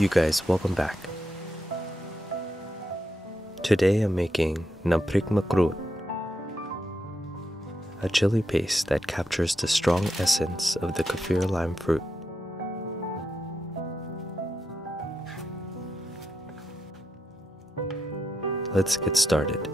You guys, welcome back. Today I'm making namprik makrut, a chili paste that captures the strong essence of the kaffir lime fruit. Let's get started.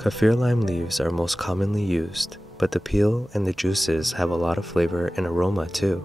Kaffir lime leaves are most commonly used, but the peel and the juices have a lot of flavor and aroma too.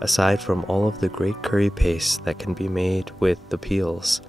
Aside from all of the great curry paste that can be made with the peels,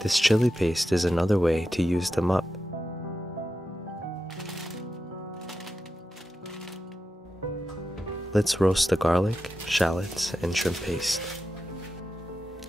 this chili paste is another way to use them up. Let's roast the garlic, shallots, and shrimp paste.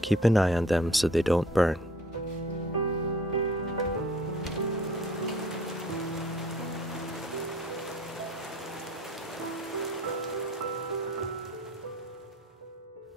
Keep an eye on them so they don't burn.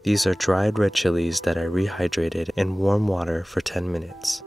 These are dried red chilies that I rehydrated in warm water for 10 minutes.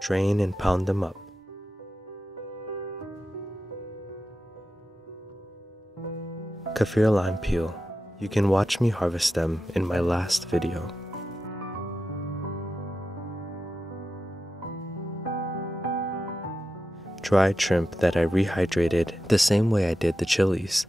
Drain and pound them up. Kaffir lime peel. You can watch me harvest them in my last video. Dried shrimp that I rehydrated the same way I did the chilies.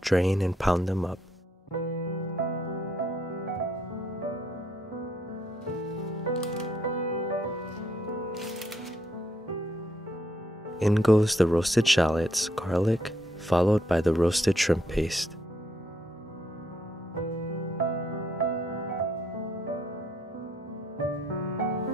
Drain and pound them up. In goes the roasted shallots, garlic, followed by the roasted shrimp paste.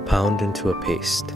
Pound into a paste.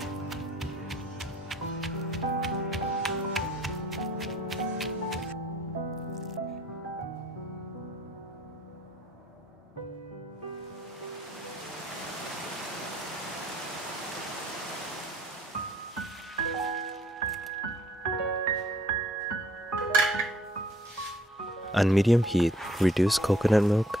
On medium heat, reduce coconut milk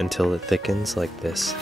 until it thickens like this.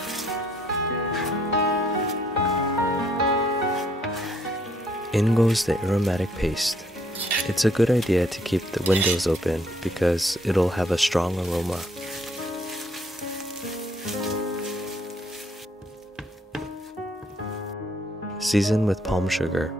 In goes the aromatic paste. It's a good idea to keep the windows open because it'll have a strong aroma. Season with palm sugar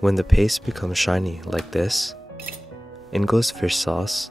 When the paste becomes shiny like this, in goes fish sauce.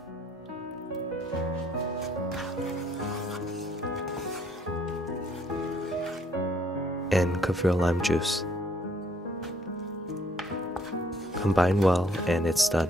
And kaffir lime juice. Combine well and it's done.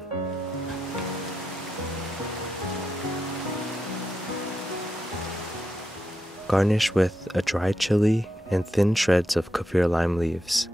Garnish with a dried chili and thin shreds of kaffir lime leaves.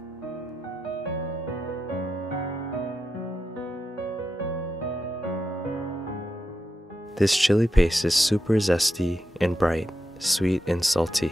This chili paste is super zesty and bright, sweet and salty.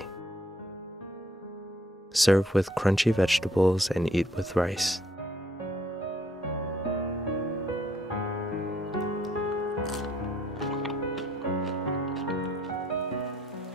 Serve with crunchy vegetables and eat with rice.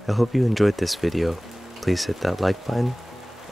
I hope you enjoyed this video. Please hit that like button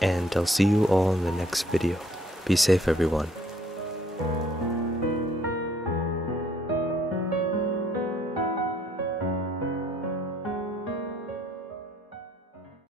and I'll see you all in the next video. Be safe everyone.